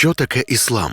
Що таке іслам?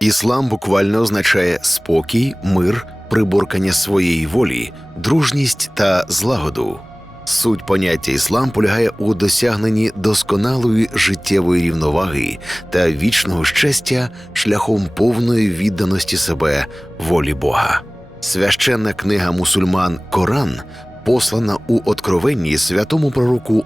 Іслам буквально означає спокій, мир, приборкання своєї волі, дружність та злагоду. Суть поняття іслам полягає у досягненні досконалої життєвої рівноваги та вічного щастя шляхом повної відданості себе волі Бога. Священна книга мусульман Коран послана у откровенні святому пророку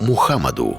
Мухаммаду.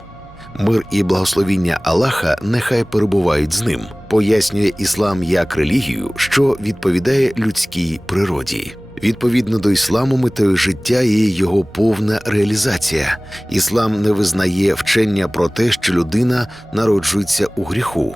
Мир і благословіння Аллаха нехай перебувають з ним, пояснює іслам як релігію, що відповідає людській природі. Відповідно до ісламу, метою життя є його повна реалізація. Іслам не визнає вчення про те, що людина народжується у гріху.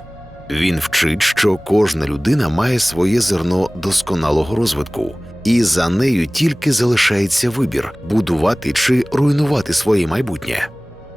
Він вчить, що кожна людина має своє зерно досконалого розвитку, і за нею тільки залишається вибір будувати чи руйнувати своє майбутнє.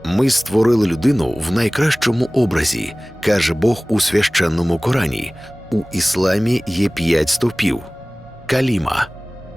Ми створили людину в найкращому образі, каже Бог у священному Корані. У ісламі є п'ять стовпів: каліма,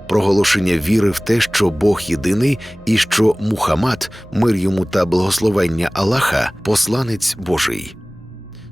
проголошення віри в те, що Бог єдиний і що Мухаммад, мир йому та благословення Аллаха, посланець Божий.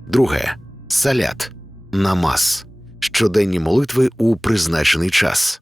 Друге салят, намаз, щоденні молитви у призначений час.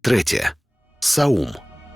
Третє саум,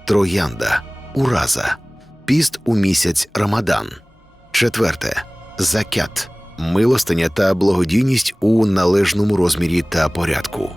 троянда, ураза, піст у місяць Рамадан. Четверте закят, милостиня та благодійність у належному розмірі та порядку.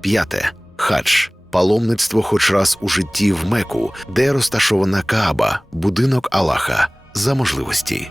П'яте хадж, паломництво хоч раз у житті в Меку, де розташована Кааба, будинок Аллаха, за можливості.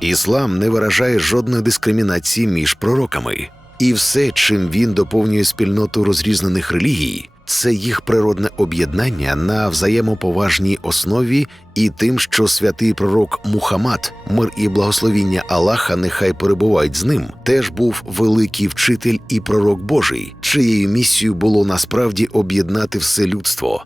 Іслам не виражає жодної дискримінації між пророками, і все, чим він доповнює спільноту розрізнених релігій, це їх природне об'єднання на взаємоповажній основі і тим, що святий пророк Мухаммад, мир і благословіння Аллаха нехай перебувають з ним, теж був великий вчитель і пророк Божий, чиєю місією було насправді об'єднати все людство,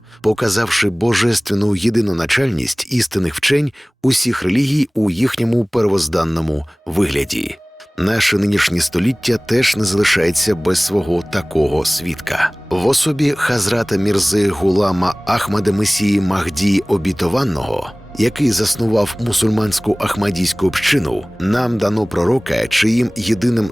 показавши божественну єдиноначальність істинних вчень усіх релігій у їхньому первозданному вигляді. Наше нинішнє століття теж не залишається без свого такого свідка. В особі Хазрата Мірзи Гулама Ахмада Месії Махді Обітованного, який заснував мусульманську ахмадійську общину, нам дано пророка, чиїм єдиним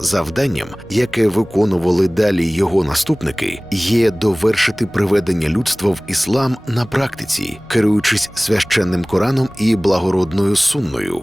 завданням, яке виконували далі його наступники, є довершити приведення людства в іслам на практиці, керуючись священним Кораном і благородною сунною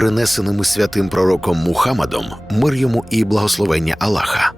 принесеними святим пророком Мухаммадом, мир йому і благословення Аллаха.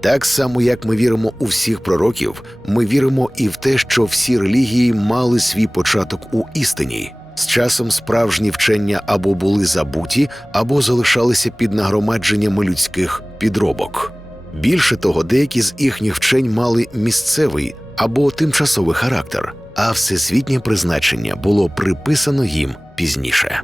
Так само, як ми віримо у всіх пророків, ми віримо і в те, що всі релігії мали свій початок у істині. З часом справжні вчення або були забуті, або залишалися під нагромадженнями людських підробок. Більше того, деякі з їхніх вчень мали місцевий або тимчасовий характер, а всесвітнє призначення було приписано їм пізніше.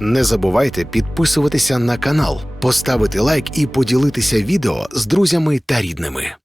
Не забувайте підписуватися на канал, поставити лайк і поділитися відео з друзями та рідними.